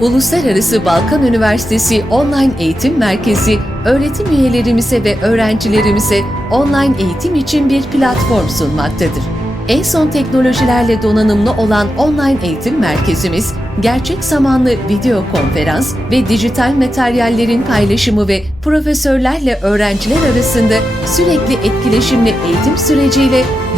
Uluslararası Balkan Üniversitesi Online Eğitim Merkezi, öğretim üyelerimize ve öğrencilerimize online eğitim için bir platform sunmaktadır. En son teknolojilerle donanımlı olan online eğitim merkezimiz, gerçek zamanlı video konferans ve dijital materyallerin paylaşımı ve profesörlerle öğrenciler arasında sürekli etkileşimli eğitim süreciyle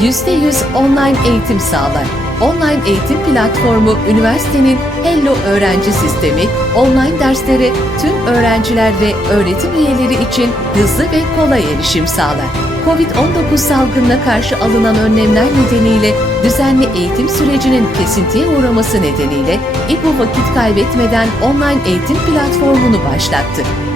%100 online eğitim sağlar. Online eğitim platformu üniversitenin Hello öğrenci sistemi, online derslere tüm öğrenciler ve öğretim üyeleri için hızlı ve kolay erişim sağlar. Covid-19 salgınına karşı alınan önlemler nedeniyle düzenli eğitim sürecinin kesintiye uğraması nedeniyle İBO vakit kaybetmeden online eğitim platformunu başlattı.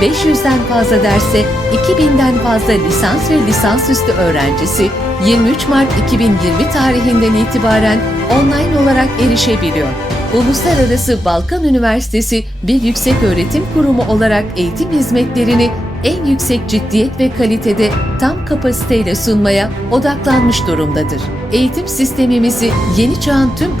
500'den fazla derse 2000'den fazla lisans ve lisansüstü öğrencisi 23 Mart 2020 tarihinden itibaren online olarak erişebiliyor. Uluslararası Balkan Üniversitesi bir yükseköğretim kurumu olarak eğitim hizmetlerini en yüksek ciddiyet ve kalitede tam kapasiteyle sunmaya odaklanmış durumdadır. Eğitim sistemimizi yeni çağın tüm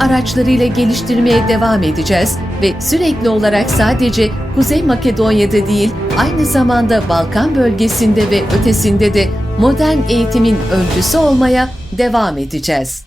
araçlarıyla geliştirmeye devam edeceğiz ve sürekli olarak sadece Kuzey Makedonya'da değil, aynı zamanda Balkan bölgesinde ve ötesinde de modern eğitimin öncüsü olmaya devam edeceğiz.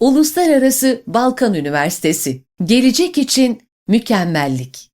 Uluslararası Balkan Üniversitesi Gelecek için mükemmellik